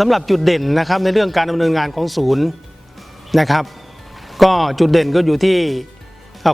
สำหรับจุดเด่นนะครับในเรื่องการดำเนินงานของศูนย์นะครับ ก็จุดเด่นก็อยู่ที่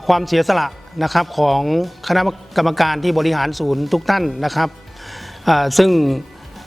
ความเสียสละนะครับของคณะกรรมการที่บริหารศูนย์ทุกท่านนะครับซึ่ง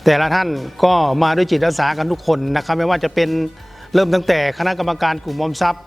แต่ละท่านก็มาด้วยจิตอาสากันทุกคนนะครับ ไม่ว่าจะเป็นเริ่มตั้งแต่คณะกรรมการกลุ่มออมทรัพย์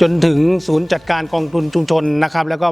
จนถึงศูนย์จัดการกองทุนชุมชนนะครับ แล้วก็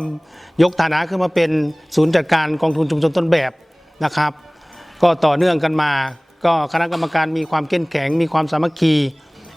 ยกฐานะขึ้นมาเป็นศูนย์จัดการกองทุนชุมชนต้นแบบนะครับ ก็ต่อเนื่องกันมา ก็คณะกรรมการมีความเข้มแข็ง มีความสามัคคี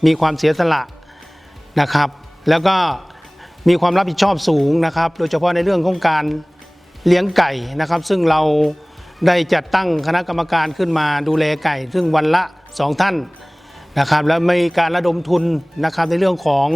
มีความเสียสละนะครับ แล้วก็มีความรับผิดชอบสูงนะครับ โดยเฉพาะในเรื่องของการเลี้ยงไก่นะครับ ซึ่งเราได้จัดตั้งคณะกรรมการขึ้นมาดูแลไก่ ซึ่งวันละสองท่านนะครับ แล้วมีการระดมทุนนะครับในเรื่องของ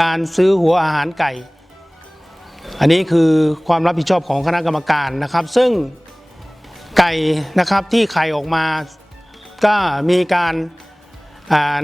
การซื้อหัวอาหารไก่ อันนี้คือความรับผิดชอบของคณะกรรมการนะครับ ซึ่งไก่นะครับที่ไข่ออกมา ก็มีการ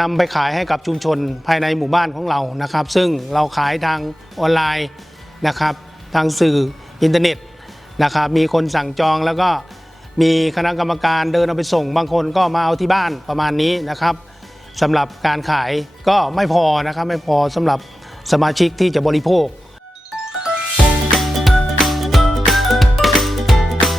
นำไปขายให้กับชุมชนภายในหมู่บ้านของเรานะครับ ซึ่งเราขายทางออนไลน์นะครับ ทางสื่ออินเทอร์เน็ตนะครับ มีคนสั่งจองแล้วก็มีคณะกรรมการเดินเอาไปส่ง บางคนก็มาเอาที่บ้านประมาณนี้นะครับสำหรับการขายก็ไม่พอนะครับไม่พอสำหรับสมาชิกที่จะบริโภค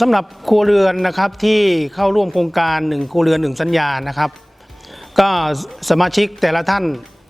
สำหรับครัวเรือนนะครับที่เข้าร่วมโครงการ 1ครัวเรือน 1 สัญญานะครับ ก็สมาชิกแต่ละท่าน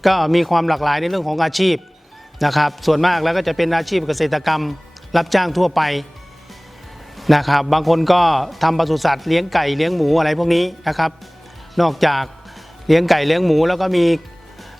ก็มีความหลากหลายในเรื่องของอาชีพนะครับ ส่วนมากแล้วก็จะเป็นอาชีพเกษตรกรรม รับจ้างทั่วไปนะครับ บางคนก็ทำปศุสัตว์เลี้ยงไก่เลี้ยงหมูอะไรพวกนี้นะครับ นอกจากเลี้ยงไก่เลี้ยงหมูแล้วก็มี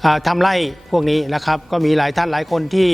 อ่าทำไร่พวกนี้นะครับ ก็มีหลายท่านหลายคนที่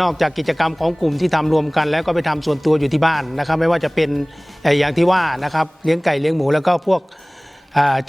นอกจากกิจกรรมของกลุ่มที่ทำรวมกัน แล้วก็ไปทำส่วนตัวอยู่ที่บ้านนะครับ ไม่ว่าจะเป็นอย่างที่ว่านะครับเลี้ยงไก่เลี้ยงหมูแล้วก็พวก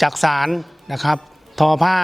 จักสารนะครับ ทอผ้า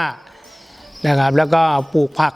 นะครับ แล้วก็ปลูกผัก